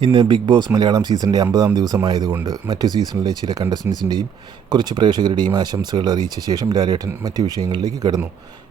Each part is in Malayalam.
ഇന്ന് ബിഗ് ബോസ് മലയാളം സീസണിന്റെ അമ്പതാം ദിവസമായതുകൊണ്ട് മറ്റു സീസണിലെ ചില കണ്ടസ്റ്റൻസിന്റെയും കുറച്ച് പ്രേക്ഷകരുടെയും ആശംസകൾ അറിയിച്ച ശേഷം ലാലേട്ടൻ മറ്റു വിഷയങ്ങളിലേക്ക് കടന്നു.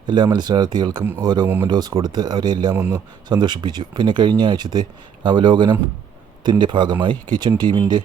എല്ലാ മത്സരാർത്ഥികൾക്കും ഓരോ മൊമെന്റോസ് കൊടുത്ത് അവരെ എല്ലാം ഒന്ന് സന്തോഷിപ്പിച്ചു. പിന്നെ കഴിഞ്ഞ ആഴ്ചത്തെ അവലോകനത്തിന്റെ ഭാഗമായി കിച്ചൺ ടീമിന്റെ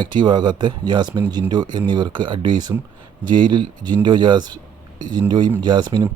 ആക്റ്റീവ് ആകാത്ത ജാസ്മിൻ ജിൻഡോ എന്നിവർക്ക് അഡ്വൈസും ജയിലിൽ ജിൻഡോ ജാസ് ജിൻഡോയും ജാസ്മിനും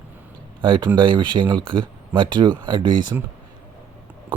ആയിട്ടുണ്ടായ വിഷയങ്ങൾക്ക് മറ്റൊരു അഡ്വൈസും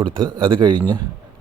കൊടുത്ത് അത് കഴിഞ്ഞ്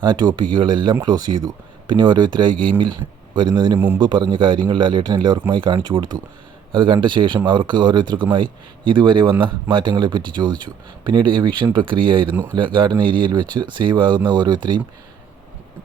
ആ ടോപ്പിക്കുകളെല്ലാം ക്ലോസ് ചെയ്തു. പിന്നെ ഓരോരുത്തരായി ഗെയിമിൽ വരുന്നതിന് മുമ്പ് പറഞ്ഞ കാര്യങ്ങൾ ലാലേട്ടൻ എല്ലാവർക്കുമായി കാണിച്ചു കൊടുത്തു. അത് കണ്ട ശേഷം അവർക്ക് ഓരോരുത്തർക്കുമായി ഇതുവരെ വന്ന മാറ്റങ്ങളെപ്പറ്റി ചോദിച്ചു. പിന്നീട് എവിക്ഷൻ പ്രക്രിയയായിരുന്നു. ഗാർഡൻ ഏരിയയിൽ വെച്ച് സേവ് ആകുന്ന ഓരോരുത്തരെയും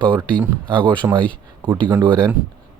പവർ ടീം ആഘോഷമായി കൂട്ടിക്കൊണ്ടുവരാൻ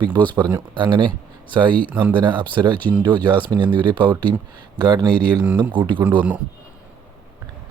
ബിഗ് ബോസ് പറഞ്ഞു. അങ്ങനെ സായി നന്ദന അപ്സര ജിൻഡോ ജാസ്മിൻ എന്നിവരെ പവർ ടീം ഗാർഡൻ ഏരിയയിൽ നിന്നും കൂട്ടിക്കൊണ്ടുവന്നു.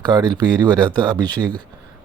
കാർഡിൽ പേര് വരാത്ത അഭിഷേക്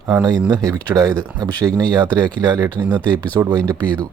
ആണ് ഇന്ന് എവിക്റ്റഡ് ആയത്. അഭിഷേകിനെ യാത്രയാക്കി ലാലേട്ടൻ ഇന്നത്തെ എപ്പിസോഡ് വൈൻഡപ്പ് ചെയ്തു.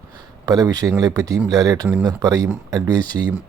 പല വിഷയങ്ങളെപ്പറ്റിയും ലാലേട്ടൻ ഇന്ന് പറയും അഡ്വൈസ് ചെയ്യും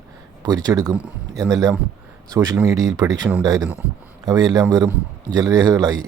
പൊരിച്ചെടുക്കും എന്നെല്ലാം സോഷ്യൽ മീഡിയയിൽ പ്രഡിക്ഷൻ ഉണ്ടായിരുന്നു. അവയെല്ലാം വെറും ജലരേഖകളായി.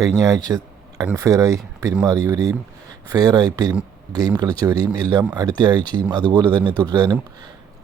കഴിഞ്ഞ ആഴ്ച അൺഫെയറായി പെരുമാറിയവരെയും ഫെയറായി പെരും ഗെയിം കളിച്ചവരെയും എല്ലാം അടുത്ത ആഴ്ചയും അതുപോലെ തന്നെ തുടരാനും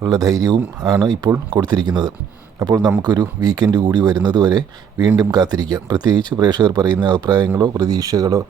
ഉള്ള ധൈര്യവും ആണ് ഇപ്പോൾ കൊടുത്തിരിക്കുന്നത്. അപ്പോൾ നമുക്കൊരു വീക്കെൻഡ് കൂടി വരുന്നത് വരെ വീണ്ടും കാത്തിരിക്കാം. പ്രത്യേകിച്ച് പ്രേക്ഷകർ പറയുന്ന അഭിപ്രായങ്ങളോ പ്രതീക്ഷകളോ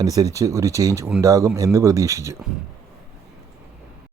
അനുസരിച്ച് ഒരു ചേഞ്ച് ഉണ്ടാകും എന്ന് പ്രതീക്ഷിച്ച്.